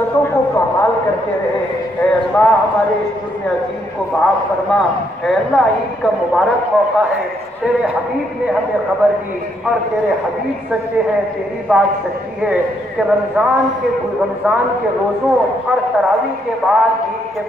سنتوں کو کمال کرتے رہے۔ اے اللہ، ہمارے اس جرم عظیم کو معاف فرما۔ اے اللہ، عید کا مبارک موقع ہے۔ تیرے حبیب نے ہمیں خبر دی اور تیرے حبیب سچے ہیں، تیری بات سچی ہے کہ رمضان کے رمضان کے روزوں اور تراوی کے بعد عید کے